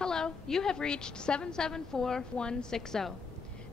Hello, you have reached 774-160.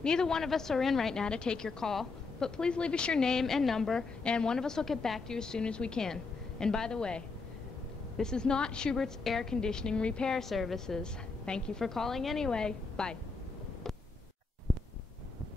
Neither one of us are in right now to take your call, but please leave us your name and number, and one of us will get back to you as soon as we can. And by the way, this is not Schubert's Air Conditioning Repair Services. Thank you for calling anyway. Bye.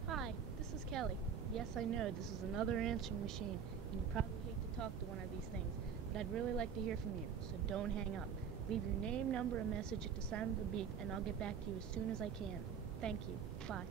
Hi, this is Kelly. Yes, I know this is another answering machine, and you probably hate to talk to one of these things, but I'd really like to hear from you, so don't hang up. Leave your name, number, and message at the sound of the beep, and I'll get back to you as soon as I can. Thank you. Bye.